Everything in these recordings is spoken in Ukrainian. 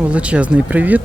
величезний привіт.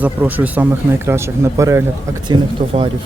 Запрошую самих найкращих на перегляд акційних товарів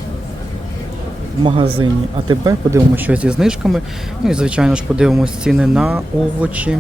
в магазині АТБ. Подивимося, що зі знижками. Ну і звичайно ж подивимось ціни на овочі,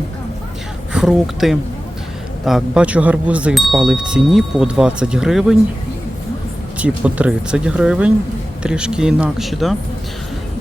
фрукти. Так, бачу, гарбузи впали в ціні по 20 гривень, ті по 30 гривень, трішки інакші, да?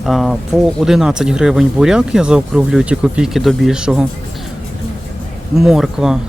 А, по 11 гривень буряк, я заокруглюю ті копійки до більшого. Морква.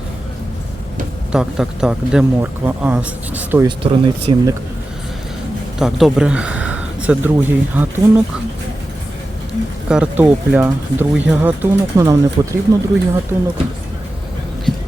Так, так, так, де морква? А, з, з тої сторони цінник. Так, добре. Це другий гатунок. Картопля, другий гатунок. Ну, нам не потрібно другий гатунок.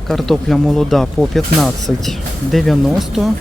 Картопля молода по 15,90.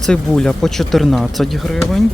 Цибуля по 14 гривень.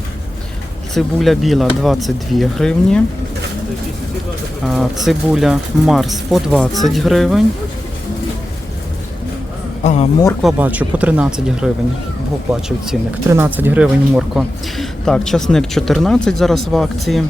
Цибуля біла 22 гривні. Цибуля Марс по 20 гривень. А, морква бачу по 13 гривень. Бо бачив цінник. 13 гривень морква. Так, часник 14 зараз в акції.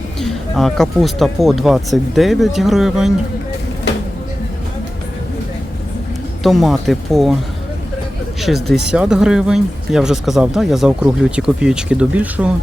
А, капуста по 29 гривень. Томати по 60 гривень. Я вже сказав, да? я заокруглюю ті копійки до більшого.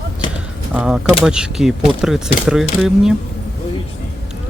А, кабачки по 33 гривні.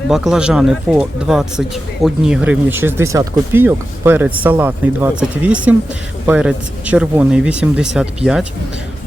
Баклажани по 21 гривні 60 копійок, перець салатний 28, перець червоний 85,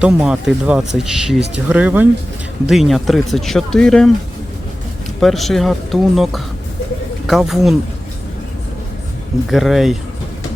томати 26 гривень, диня 34, перший гатунок, кавун грей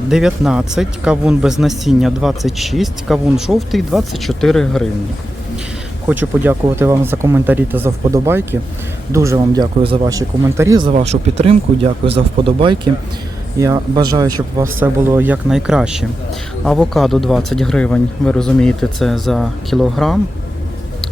19, кавун без насіння 26, кавун жовтий 24 гривні. Хочу подякувати вам за коментарі та за вподобайки. Дуже вам дякую за ваші коментарі, за вашу підтримку. Дякую за вподобайки. Я бажаю, щоб у вас все було якнайкраще. Авокадо 20 гривень, ви розумієте, це за кілограм.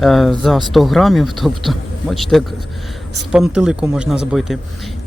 Е, За 100 грамів, тобто, бачите, як з пантелику можна збити.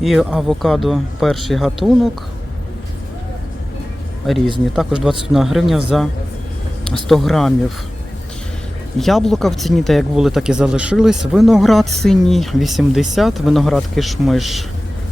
І авокадо перший гатунок. Різні. Також 21 гривня за 100 грамів. Яблука в ціні, так як були, так і залишились. Виноград синій 80, виноград кишмиш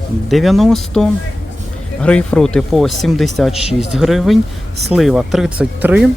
90, грейпфрути по 76 гривень, слива 33,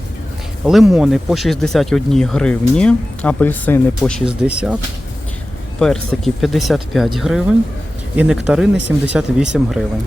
лимони по 61 гривні, апельсини по 60, персики 55 гривень і нектарини 78 гривень.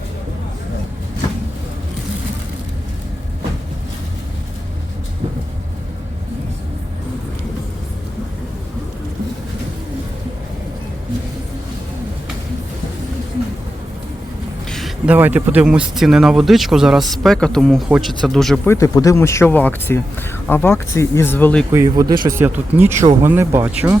Давайте подивимось ціни на водичку. Зараз спека, тому хочеться дуже пити. Подивимось, що в акції. А в акції із великої води щось я тут нічого не бачу.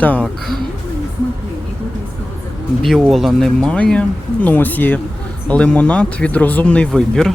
Так. Біола немає. Ну ось є лимонад від розумний вибір.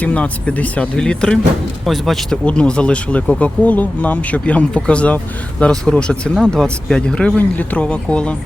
17,50 літри. Ось бачите, одну залишили Кока-Колу нам, щоб я вам показав. Зараз хороша ціна, 25 гривень літрова кола.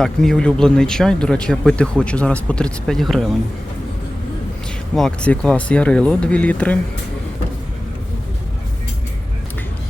Так, мій улюблений чай, до речі, я пити хочу зараз по 35 гривень. В акції квас Ярило 2 літри.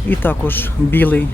І також білий,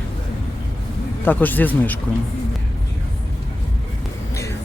також зі знижкою.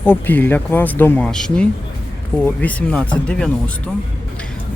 Опілля квас домашній по 18,90.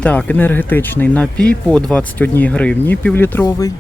Так, енергетичний напій по 21 гривні півлітровий.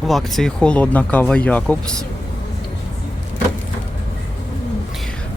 В акції холодна кава Якобс.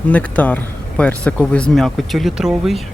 Нектар персиковий з м'якоттю літровий.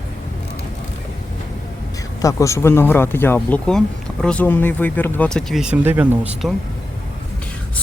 Також виноград яблуко. Розумний вибір 28,90.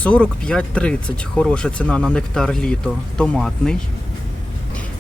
45,30. Хороша ціна на нектар літо. Томатний.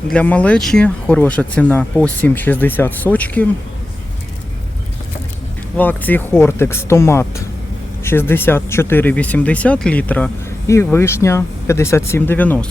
Для малечі хороша ціна по 7,60 сочки. В акції Хортекс томат 64,80 літра і вишня 57,90.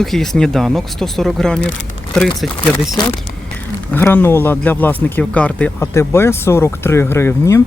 Сухий сніданок 140 грамів 30,50. Гранола для власників карти АТБ 43 гривні.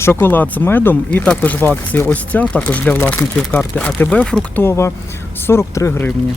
Шоколад з медом і також в акції ось ця, також для власників карти АТБ фруктова 43 гривні.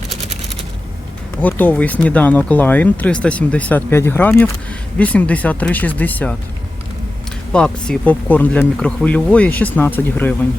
Готовий сніданок Лайн 375 грамів 83,60. В акції попкорн для мікрохвильової 16 гривень.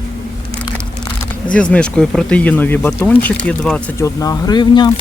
Зі знижкою протеїнові батончики 21 гривня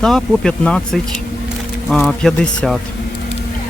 та по 15,50.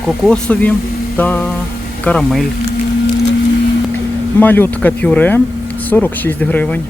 Кокосові та карамель. Малютка пюре 46 гривень.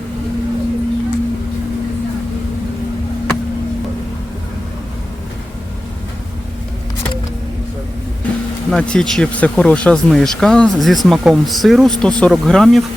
На ці чіпси хороша знижка зі смаком сиру 140 грамів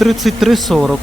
33,40.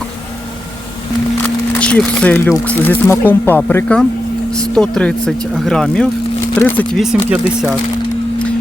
Чіпси люкс зі смаком паприка 130 грамів 38,50.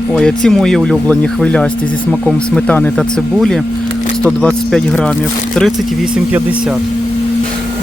Ой, а ці мої улюблені хвилясті зі смаком сметани та цибулі 125 грамів 38,50.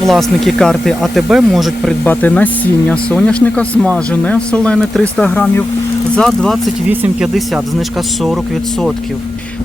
Власники карти АТБ можуть придбати насіння соняшника смажене солене 300 грамів за 28,50, знижка 40%.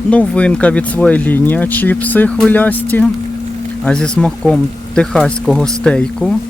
Новинка від своєї лінії чіпси хвилясті, а зі смаком техаського стейку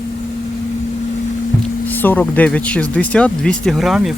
49,60 200 грамів.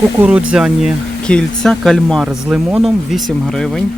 Кукурудзяні кільця, кальмар з лимоном 8 гривень.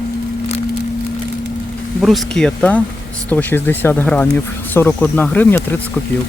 Брускета 160 грамів 41 гривня 30 копійок.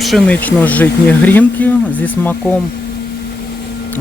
Пшенично-житні грінки зі смаком.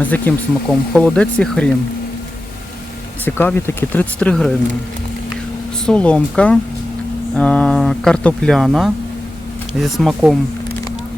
З яким смаком? Холодець і хрін. Цікаві такі 33 гривні. Соломка картопляна зі смаком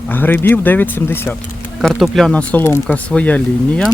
грибів 9,70. Картопляна соломка своя лінія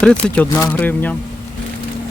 31 гривня.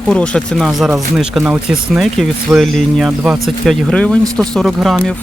Хороша ціна зараз знижка на оці снеки від своєї лінії 25 гривень 140 грамів.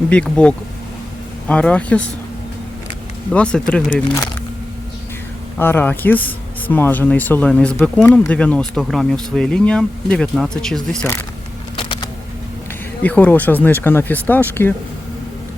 Бікбок арахіс 23 гривні. Арахіс смажений солений з беконом 90 грамів своя лінія 19,60. І хороша знижка на фісташки.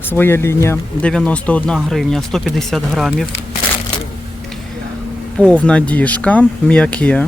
Своя лінія 91 гривня 150 грамів. Повна діжка, м'яке.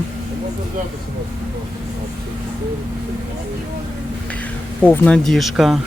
Повна діжка.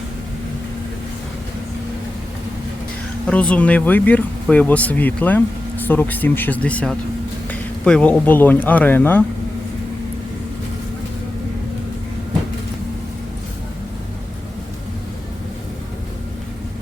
Розумний вибір, пиво світле 47,60. Пиво оболонь арена.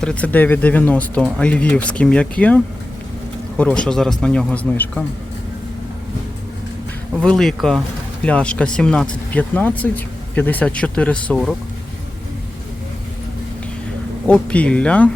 $39,90 а львівське м'яке. Хороша зараз на нього знижка. Велика пляшка 17,15, 54,40. Опілля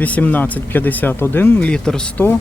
18,51, літр 100,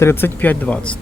35,20.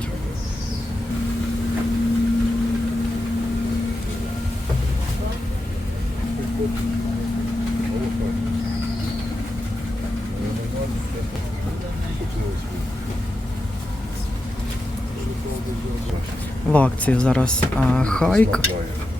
В акції зараз а, хайк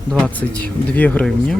22 гривні.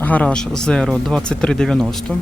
Гараж Zero 23,90.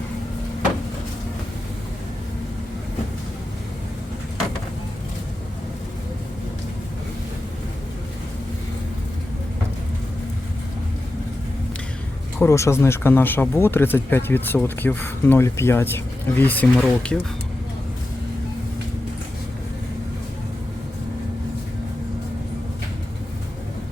Хороша знижка на шабо 35% 0,5 8 років.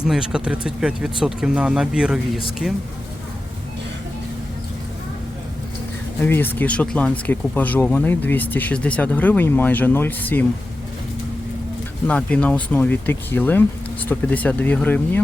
Знижка 35% на набір віскі. Віскі шотландський купажований 260 гривень, майже 0,7. Напій на основі текіли 152 гривні.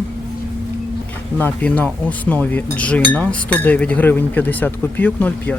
Напій на основі джина 109 гривень 50 копійок 0,5.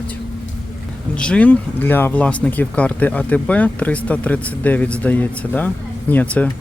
Джин для власників карти АТБ 339, здається, да? Ні, це,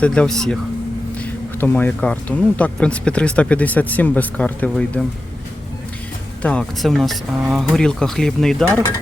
це для всіх, хто має карту. Ну так, в принципі, 357 без карти вийде. Так, це в нас а, горілка хлібний дар.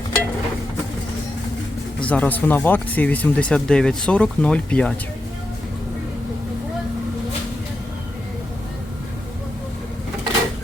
Зараз вона в акції 89,40 0,5.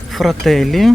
Фрателі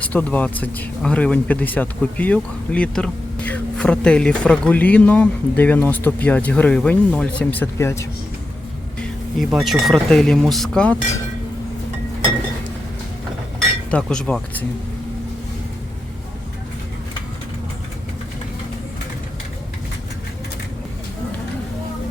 120 гривень 50 копійок літр. Фрателі Фрагуліно 95 гривень 0,75. І бачу фрателі Мускат. Також в акції.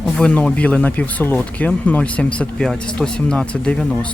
Вино біле напівсолодке 0,75, 117,90.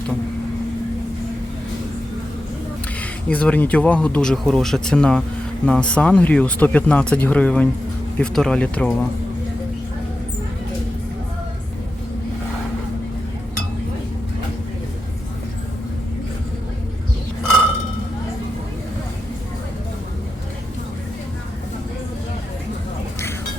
І зверніть увагу, дуже хороша ціна на сангрію 115 гривень, півтора літрова.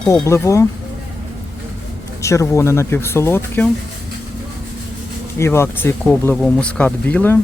Кобливо, червоне напівсолодке. І в акції Коблево мускат біле.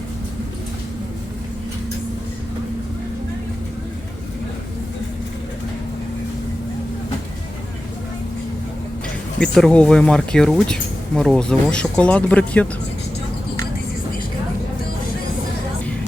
Від торгової марки Рудь, морозиво, шоколад брикет.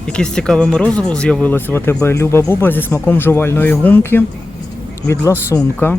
Якесь цікаве морозиво з'явилось в АТБ Люба Буба зі смаком жувальної гумки від ласунка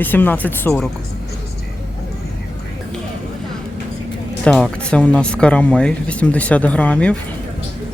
18,40. Так, це у нас карамель 80 грамів.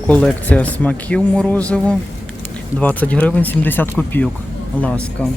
Колекція смаків морозиво. 20 гривень 70 копійок. Ласка.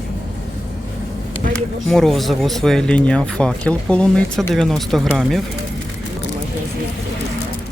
Морозиво своя лінія факел полуниця 90 грамів.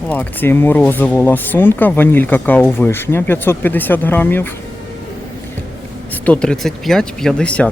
В акції морозиво ласунка, ваніль какао вишня 550 грамів. 135,50.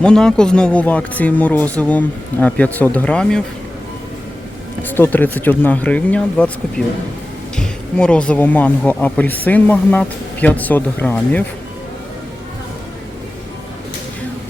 Монако знову в акції морозиво 500 грамів. 131 гривня 20 копійок. Морозиво манго апельсин магнат 500 грамів.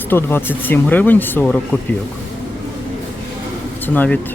127 гривень 40 копійок. Це навіть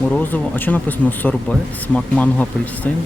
морозиво. А що написано сорбет? Смак манго апельсин.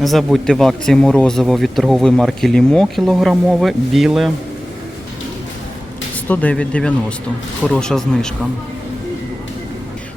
Не забудьте в акції морозиво від торгової марки Лімо кілограмове, біле 109,90. Хороша знижка.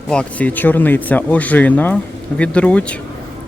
В акції чорниця ожина від Рудь,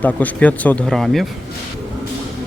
також 500 грамів.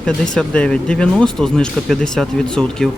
59,90, знижка 50%.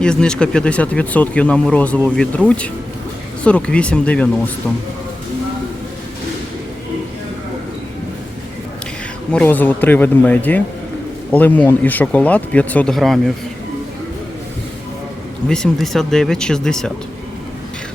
І знижка 50% на морозиво від Рудь 48,90. Морозиво 3 ведмеді, лимон і шоколад 500 грамів. 89,60.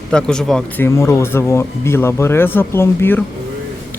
Також в акції морозиво біла береза пломбір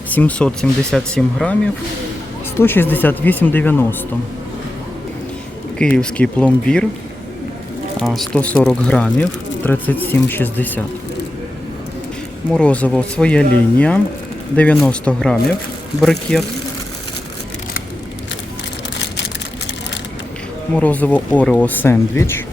777 грамів 168,90. Київський пломбір 140 грамів 37,60. Морозиво своя лінія 90 грамів брикет. Морозиво Орео сендвіч.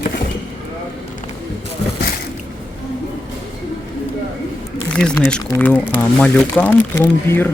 Зі знижкою малюкам пломбір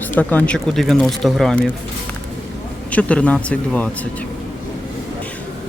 в стаканчику 90 грамів 14,20.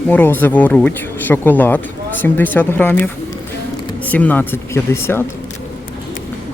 Морозиво рудь, шоколад 70 грамів 17,50.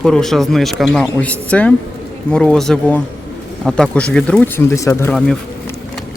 Хороша знижка на ось це морозиво, а також від рудь 70 грамів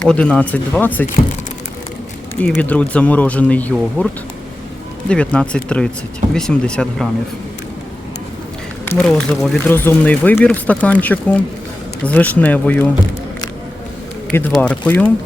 11,20. І від рудь заморожений йогурт 19,30, 80 грамів. Морозиво від розумний вибір в стаканчику з вишневою підваркою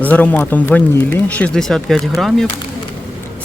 з ароматом ванілі 65 грамів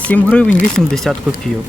7 гривень 80 копійок.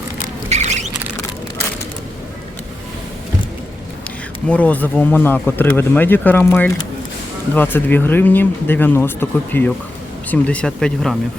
Морозиво Монако 3 ведмеді карамель 22 гривні 90 копійок 75 грамів.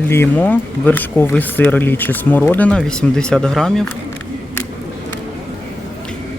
Лімо, вершковий сир лічі смородина 80 грамів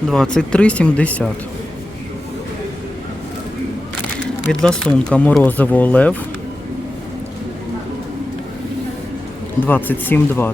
23,70. Від ласунка морозиво лев 27,20.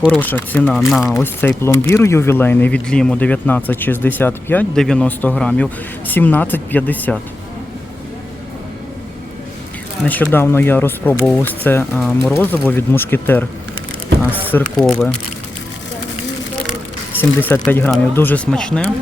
Хороша ціна на ось цей пломбір ювілейний від Лімо 19,65, 90 грамів 17,50. Нещодавно я розпробував ось це морозиво від мушкетер сиркове. 75 грамів. Дуже смачне.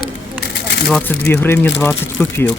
22 гривні 20 копійок.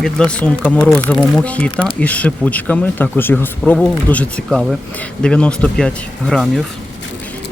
Від ласунка морозиво мохіта із шипучками. Також його спробував, дуже цікаве. 95 грамів.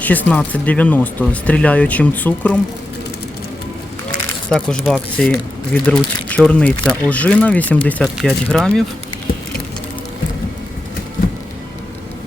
16,90 стріляючим цукром. Також в акції від Руть чорниця ожина 85 грамів.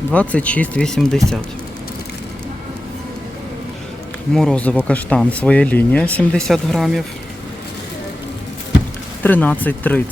26,80. Морозиво каштан своя лінія 70 грамів. 13,30.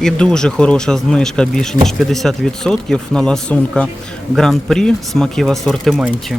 І дуже хороша знижка більше ніж 50% на ласунка Гран-прі смаки в асортименті.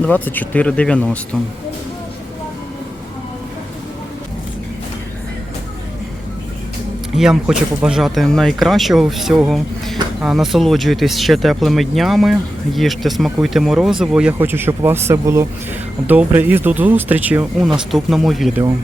24,90. Я вам хочу побажати найкращого всього. Насолоджуйтесь ще теплими днями, їжте, смакуйте морозиво. Я хочу, щоб у вас все було добре. І до зустрічі у наступному відео.